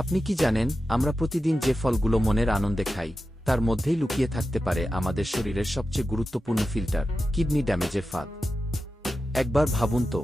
আপনি কি জানেন, আমরা প্রতিদিন যে ফলগুলো মনের আনন্দে খাই, তার মধ্যেই লুকিয়ে থাকতে পারে আমাদের শরীরের সবচেয়ে গুরুত্বপূর্ণ ফিল্টার, কিডনি ড্যামেজের ফাঁদ। একবার ভাবুন তো,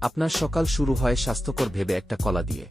আপনার সকাল শুরু হয় স্বাস্থ্যকর ভেবে একটা কলা দিয়ে।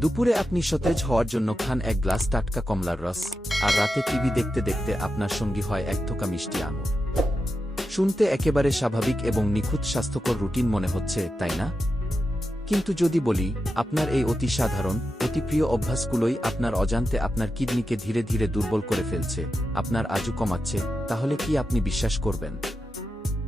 দুপুরে আপনি সতেজ হওয়ার জন্য খান এক গ্লাস টাটকা কমলার রস, আর রাতে টিভি দেখতে দেখতে আপনার সঙ্গী হয় এক থোকা মিষ্টি আঙুর। শুনতে একেবারে স্বাভাবিক এবং নিখুঁত স্বাস্থ্যকর রুটিন মনে হচ্ছে, তাই না? কিন্তু যদি বলি, আপনার এই অতি সাধারণ, অতি প্রিয় অভ্যাসগুলোই আপনার অজান্তে আপনার কিডনিকে ধীরে ধীরে দুর্বল করে ফেলছে, আপনার আজু কমাচ্ছে, তাহলে কি আপনি বিশ্বাস করবেন?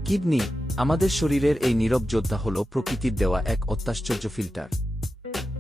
কিডনি, আমাদের শরীরের এই নীরব যোদ্ধা হল প্রকৃতির দেওয়া এক অত্যাশ্চর্য ফিল্টার।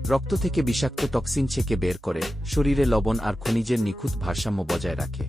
রক্ত থেকে বিষাক্ত টক্সিন ছেকে বের করে, শরীরে লবণ আর খনিজের নিখুঁত ভারসাম্য বজায় রাখে।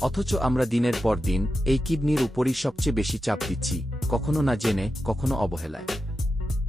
অথচ আমরা দিনের পর দিন, এই কিডনির উপরই সবচেয়ে বেশি চাপ দিচ্ছি, কখনো না জেনে, কখনো অবহেলায়।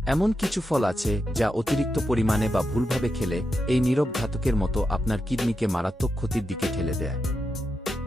এমন কিছু ফল আছে, যা অতিরিক্ত পরিমাণে বা ভুলভাবে খেলে, এই নীরব ঘাতকের মতো আপনার কিডনিকে মারাত্মক ক্ষতির দিকে ঠেলে দেয়।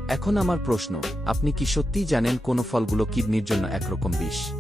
এখন আমার প্রশ্ন, আপনি কি সত্যিই জানেন কোন ফলগুলো কিডনির জন্য একরকম বিষ?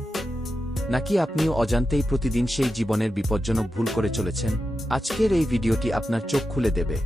নাকি আপনিও অজান্তেই প্রতিদিন সেই জীবনের বিপজ্জনক ভুল করে চলেছেন? আজকের এই ভিডিওটি আপনার চোখ খুলে দেবে।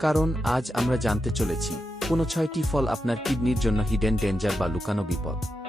কারণ, আজ আমরা জানতে চলেছি, কোন ছয়টি ফল আপনার কিডনির জন্য হিডেন ডেঞ্জার বা লুকানো বিপদ।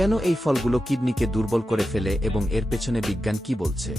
কেন এই ফলগুলো কিডনিকে দুর্বল করে ফেলে এবং এর পেছনে বিজ্ঞান কি বলছে?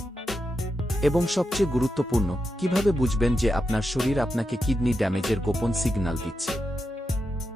এবং সবচেয়ে গুরুত্বপূর্ণ, কীভাবে বুঝবেন যে আপনার শরীর আপনাকে কিডনি ড্যামেজের গোপন সিগন্যাল দিচ্ছে?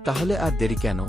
তাহলে আর দেরি কেন?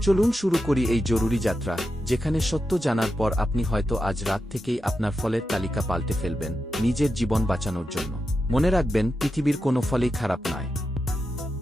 চলুন শুরু করি এই জরুরি যাত্রা, যেখানে সত্য জানার পর আপনি হয়তো আজ রাত থেকেই আপনার ফলের তালিকা পাল্টে ফেলবেন, নিজের জীবন বাঁচানোর জন্য। মনে রাখবেন, পৃথিবীর কোনো ফলেই খারাপ নয়।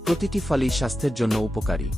প্রতিটি ফলই স্বাস্থ্যের জন্য উপকারী।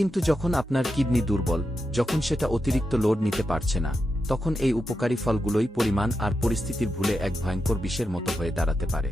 কিন্তু যখন আপনার কিডনি দুর্বল, যখন সেটা অতিরিক্ত লোড নিতে পারছে না, তখন এই উপকারী ফলগুলোই পরিমাণ আর পরিস্থিতির ভুলে এক ভয়ঙ্কর বিষের মতো হয়ে দাঁড়াতে পারে।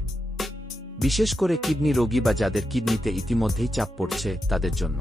বিশেষ করে কিডনি রোগী বা যাদের কিডনিতে ইতিমধ্যেই চাপ পড়ছে, তাদের জন্য।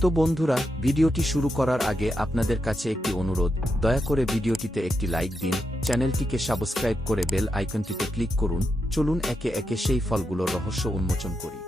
তো বন্ধুরা, ভিডিওটি শুরু করার আগে আপনাদের কাছে একটি অনুরোধ, দয়া করে ভিডিওটিতে একটি লাইক দিন, চ্যানেলটিকে সাবস্ক্রাইব করে বেল আইকনটিতে ক্লিক করুন, চলুন একে একে সেই ফলগুলোর রহস্য উন্মোচন করি।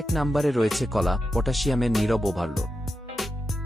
এক নম্বরে রয়েছে কলা, পটাশিয়ামের নীরব ওভারলোড।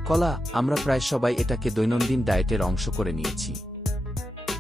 কলা, আমরা প্রায় সবাই এটাকে দৈনন্দিন ডায়েটের অংশ করে নিয়েছি।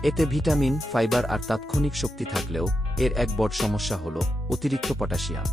এতে ভিটামিন, ফাইবার আর তাৎক্ষণিক শক্তি থাকলেও এর এক বড় সমস্যা হল অতিরিক্ত পটাশিয়াম।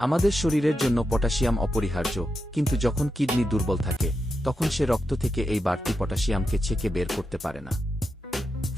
আমাদের শরীরের জন্য পটাশিয়াম অপরিহার্য, কিন্তু যখন কিডনি দুর্বল থাকে, তখন সে রক্ত থেকে এই বাড়তি পটাশিয়ামকে ছেকে বের করতে পারে না।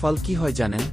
ফল কি হয় জানেন?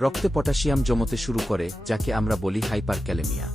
রক্তে পটাশিয়াম জমতে শুরু করে, যাকে আমরা বলি হাইপার ক্যালেমিয়া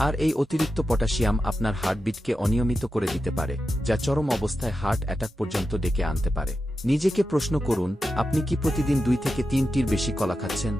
আর এই অতিরিক্ত পটাশিয়াম আপনার হার্টবিটকে অনিয়মিত করে দিতে পারে, যা চরম অবস্থায় হার্ট অ্যাটাক পর্যন্ত ডেকে আনতে পারে। নিজেকে প্রশ্ন করুন, আপনি কি প্রতিদিন দুই থেকে তিনটির বেশি কলা খাচ্ছেন?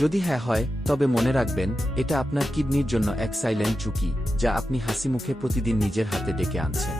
যদি হ্যাঁ হয়, তবে মনে রাখবেন, এটা আপনার কিডনির জন্য এক সাইলেন্ট ঝুঁকি, যা আপনি হাসি মুখে প্রতিদিন নিজের হাতে ডেকে আনছেন।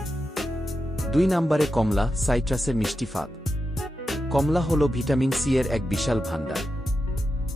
দুই নম্বরে কমলা, সাইট্রাসের মিষ্টি ফাঁদ। কমলা হল ভিটামিন সি এর এক বিশাল ভাণ্ডার।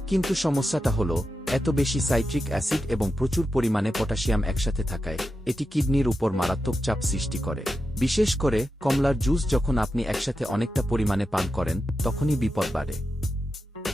কিন্তু সমস্যাটা হল এত বেশি সাইট্রিক অ্যাসিড এবং প্রচুর পরিমাণে পটাশিয়াম একসাথে থাকায়, এটি কিডনির উপর মারাত্মক চাপ সৃষ্টি করে। বিশেষ করে, কমলার জুস যখন আপনি একসাথে অনেকটা পরিমাণে পান করেন, তখনই বিপদ বাড়ে।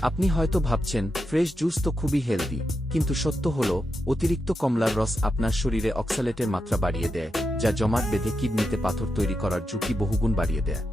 আপনি হয়তো ভাবছেন, ফ্রেশ জুস তো খুবই হেলদি, কিন্তু সত্য হল, অতিরিক্ত কমলার রস আপনার শরীরে অক্সালেটের মাত্রা বাড়িয়ে দেয়, যা জমাট বেঁধে কিডনিতে পাথর তৈরি করার ঝুঁকি বহুগুণ বাড়িয়ে দেয়।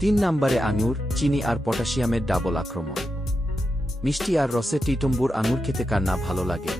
তিন নম্বরে আঙুর, চিনি আর পটাশিয়ামের ডাবল আক্রমণ। মিষ্টি আর রসে টিটম্বুর আঙুর খেতে কার না ভালো লাগে।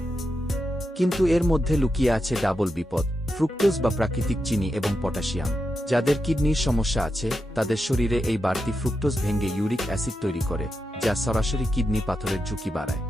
কিন্তু এর মধ্যে লুকিয়ে আছে ডাবল বিপদ, ফ্রুক্টোজ বা প্রাকৃতিক চিনি এবং পটাশিয়াম। যাদের কিডনির সমস্যা আছে, তাদের শরীরে এই বাড়তি ফ্রুক্টোজ ভেঙে ইউরিক অ্যাসিড তৈরি করে, যা সরাসরি কিডনি পাথরের ঝুঁকি বাড়ায়।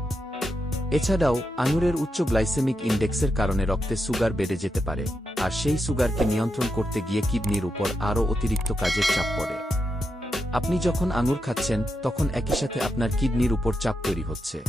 এছাড়াও, আঙুরের উচ্চ গ্লাইসেমিক ইন্ডেক্সের কারণে রক্তে সুগার বেড়ে যেতে পারে, আর সেই সুগারকে নিয়ন্ত্রণ করতে গিয়ে কিডনির উপর আরও অতিরিক্ত কাজের চাপ পড়ে। আপনি যখন আঙুর খাচ্ছেন, তখন একই সাথে আপনার কিডনির উপর চাপ তৈরি হচ্ছে।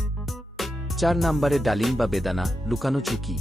চার নম্বরে ডালিম বা বেদানা, লুকানো ঝুঁকি।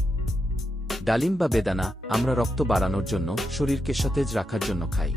ডালিম বা বেদানা, আমরা রক্ত বাড়ানোর জন্য, শরীরকে সতেজ রাখার জন্য খাই।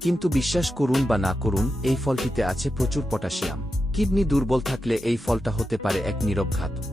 কিন্তু বিশ্বাস করুন বা না করুন, এই ফলটিতে আছে প্রচুর পটাশিয়াম। কিডনি দুর্বল থাকলে এই ফলটা হতে পারে এক নীরব ঘাত।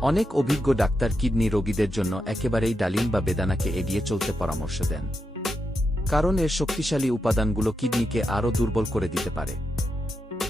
অনেক অভিজ্ঞ ডাক্তার কিডনি রোগীদের জন্য একেবারেই ডালিম বা বেদানাকে এড়িয়ে চলতে পরামর্শ দেন। কারণ এর শক্তিশালী উপাদানগুলো কিডনিকে আরও দুর্বল করে দিতে পারে।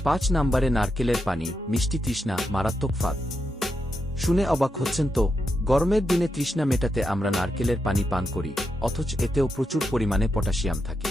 পাঁচ নম্বরে নারকেলের পানি, মিষ্টি তৃষ্ণা, মারাত্মক ফাঁদ। শুনে অবাক হচ্ছেন তো, গরমের দিনে তৃষ্ণা মেটাতে আমরা নারকেলের পানি পান করি, অথচ এতেও প্রচুর পরিমাণে পটাশিয়াম থাকে।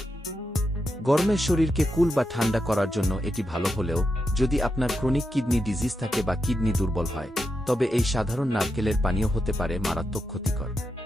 গরমের শরীরকে কুল বা ঠান্ডা করার জন্য এটি ভালো হলেও, যদি আপনার ক্রনিক কিডনি ডিজিজ থাকে বা কিডনি দুর্বল হয়, তবে এই সাধারণ নারকেলের পানীয় হতে পারে মারাত্মক ক্ষতিকর।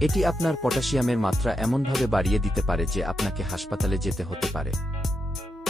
এটি আপনার পটাশিয়ামের মাত্রা এমনভাবে বাড়িয়ে দিতে পারে যে আপনাকে হাসপাতালে যেতে হতে পারে।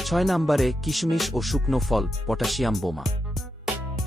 ছয় নম্বরে, কিশমিশ ও শুকনো ফল, পটাশিয়াম বোমা।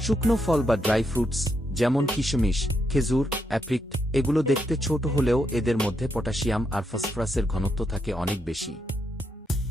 শুকনো ফল বা ড্রাই ফ্রুটস, যেমন কিশমিশ, খেজুর, অ্যাপ্রিক্ট, এগুলো দেখতে ছোট হলেও এদের মধ্যে পটাশিয়াম আর ফসফরাসের ঘনত্ব থাকে অনেক বেশি।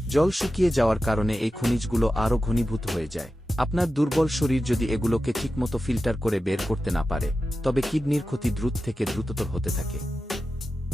জল শুকিয়ে যাওয়ার কারণে এই খনিজগুলো আরও ঘনীভূত হয়ে যায়। আপনার দুর্বল শরীর যদি এগুলোকে ঠিকমতো ফিল্টার করে বের করতে না পারে, তবে কিডনির ক্ষতি দ্রুত থেকে দ্রুততর হতে থাকে।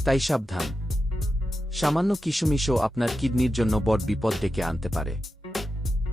তাই সাবধান। সামান্য কিশমিশও আপনার কিডনির জন্য বড় বিপদ ডেকে আনতে পারে।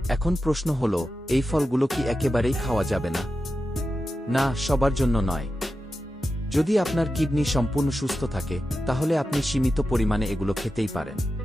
এখন প্রশ্ন হল, এই ফলগুলো কি একেবারেই খাওয়া যাবে না? না, সবার জন্য নয়। যদি আপনার কিডনি সম্পূর্ণ সুস্থ থাকে, তাহলে আপনি সীমিত পরিমাণে এগুলো খেতেই পারেন।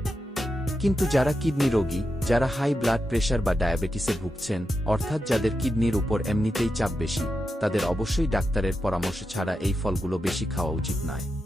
কিন্তু যারা কিডনি রোগী, যারা হাই ব্লাড প্রেশার বা ডায়াবেটিসে ভুগছেন, অর্থাৎ যাদের কিডনির উপর এমনিতেই চাপ বেশি, তাদের অবশ্যই ডাক্তারের পরামর্শ ছাড়া এই ফলগুলো বেশি খাওয়া উচিত নয়।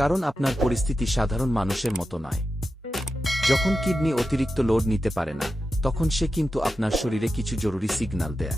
কারণ আপনার পরিস্থিতি সাধারণ মানুষের মতো নয়। যখন কিডনি অতিরিক্ত লোড নিতে পারে না, তখন সে কিন্তু আপনার শরীরে কিছু জরুরি সিগন্যাল দেয়।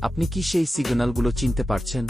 আপনি কি সেই সিগন্যালগুলো চিনতে পারছেন?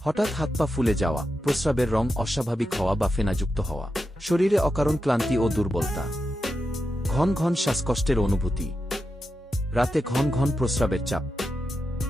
হঠাৎ হাত পা ফুলে যাওয়া, প্রস্রাবের রং অস্বাভাবিক হওয়া বা ফেনাযুক্ত হওয়া, শরীরে অকারণ ক্লান্তি ও দুর্বলতা। ঘন ঘন শ্বাসকষ্টের অনুভূতি। রাতে ঘন ঘন প্রস্রাবের চাপ।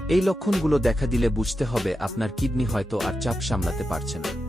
এই লক্ষণগুলো দেখা দিলে বুঝতে হবে আপনার কিডনি হয়তো আর চাপ সামলাতে পারছে না।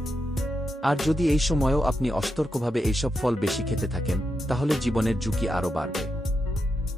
আর যদি এই সময়েও আপনি অসতর্কভাবে এইসব ফল বেশি খেতে থাকেন, তাহলে জীবনের ঝুঁকি আরও বাড়বে।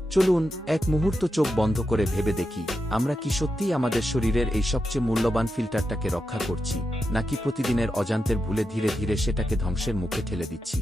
চলুন, এক মুহূর্ত চোখ বন্ধ করে ভেবে দেখি, আমরা কি সত্যিই আমাদের শরীরের এই সবচেয়ে মূল্যবান ফিল্টারটাকে রক্ষা করছি, নাকি প্রতিদিনের অজান্তের ভুলে ধীরে ধীরে সেটাকে ধ্বংসের মুখে ঠেলে দিচ্ছি?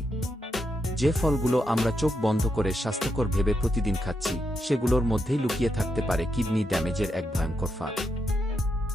যে ফলগুলো আমরা চোখ বন্ধ করে স্বাস্থ্যকর ভেবে প্রতিদিন খাচ্ছি, সেগুলোর মধ্যেই লুকিয়ে থাকতে পারে কিডনি ড্যামেজের এক ভয়ঙ্কর ফাঁক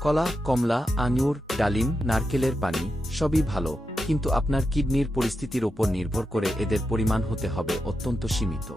কলা, কমলা, আঙুর, ডালিম, নারকেলের পানি, সবই ভালো কিন্তু আপনার কিডনির পরিস্থিতির ওপর নির্ভর করে এদের পরিমাণ হতে হবে অত্যন্ত সীমিত।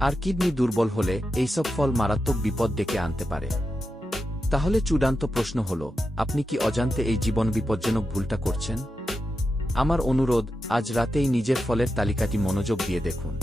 আর কিডনি দুর্বল হলে এইসব ফল মারাত্মক বিপদ ডেকে আনতে পারে। তাহলে চূড়ান্ত প্রশ্ন হল, আপনি কি অজান্তে এই জীবন বিপজ্জনক ভুলটা করছেন? আমার অনুরোধ, আজ রাতেই নিজের ফলের তালিকাটি মনোযোগ দিয়ে দেখুন।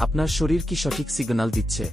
আপনার শরীর কি সঠিক সিগন্যাল দিচ্ছে?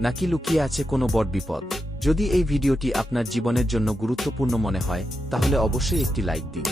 নাকি লুকিয়ে আছে কোনো বড় বিপদ? যদি এই ভিডিওটি আপনার জীবনের জন্য গুরুত্বপূর্ণ মনে হয়, তাহলে অবশ্যই একটি লাইক দিন।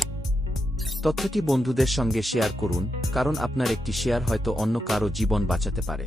তথ্যটি বন্ধুদের সঙ্গে শেয়ার করুন, কারণ আপনার একটি শেয়ার হয়তো অন্য কারও জীবন বাঁচাতে পারে।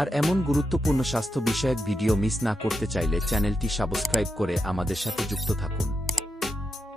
আর এমন গুরুত্বপূর্ণ স্বাস্থ্য বিষয়ক ভিডিও মিস না করতে চাইলে চ্যানেলটি সাবস্ক্রাইব করে আমাদের সাথে যুক্ত থাকুন।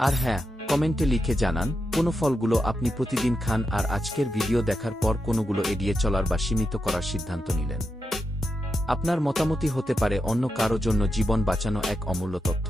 আর হ্যাঁ কমেন্টে লিখে জানান, কোন ফলগুলো আপনি প্রতিদিন খান আর আজকের ভিডিও দেখার পর কোনগুলো এড়িয়ে চলার বা সীমিত করার সিদ্ধান্ত নিলেন। আপনার মতামতি হতে পারে অন্য কারও জন্য জীবন বাঁচানো এক অমূল্য তথ্য।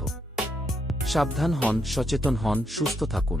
সাবধান হন, সচেতন হন, সুস্থ থাকুন।